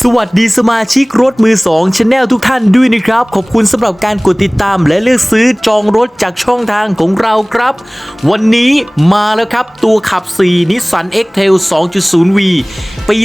สวัสดีสมาชิกรถมือ2ชาแนลทุกท่านด้วยนะครับ ขอบคุณสำหรับการกดติดตามและเลือกซื้อจองรถจากช่องทางของเราครับ วันนี้มาแล้วครับ ตัวขับ 4 นิสสัน X-Trail 2.0V ปี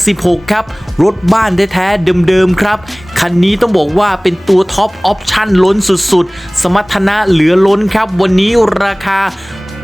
2016 ครับ รถบ้านแท้ๆเดิมๆครับ คันนี้ต้องบอกว่าเป็นตัวท็อปออปชั่นล้นสุดๆ สมรรถนะเหลือล้นครับ วันนี้ราคา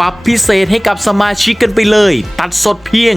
ปรับพิเศษให้กับสมาชิกกันไปเลย ตัดสดเพียง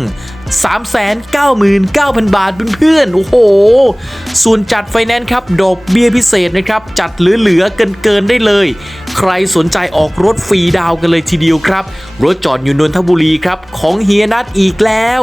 399,000 บาทเพื่อนๆ โอ้โห ส่วนจัดไฟแนนซ์ครับ ดอกเบี้ยพิเศษนะครับ จัดเหลือๆ เกินๆ ได้เลย ใครสนใจออกรถฟรีดาวกันเลยทีเดียวครับ รถจอดอยู่นนทบุรีครับ ของเฮียนัทอีกแล้ว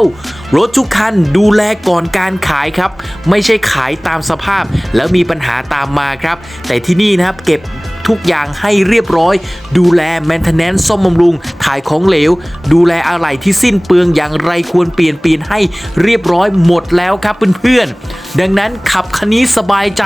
รถทุกคันดูแลก่อนการขายครับ ไม่ใช่ขายตามสภาพแล้วมีปัญหาตามมาครับ แต่ที่นี่นะครับเก็บ ทุกอย่างให้เรียบร้อย ดูแลแมนเทนแนนซ์ซ่อมบำรุง ถ่ายของเหลว ดูแลอะไหล่ที่สิ้นเปลืองอย่างไรควรเปลี่ยนเปลี่ยนให้เรียบร้อยหมดแล้วครับเพื่อนๆ ดังนั้นขับคันนี้สบายใจ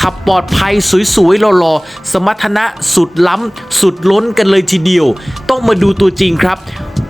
ขับปลอดภัยสวยๆหล่อๆ สมรรถนะสุดล้ำ สุดล้นกันเลยทีเดียว ต้องมาดูตัวจริงครับ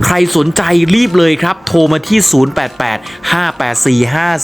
ใครสนใจรีบเลยครับ โทรมาที่ 088 584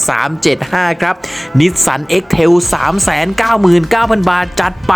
5375 ครับนิสสัน X-Trail 399,000 บาทจัดไป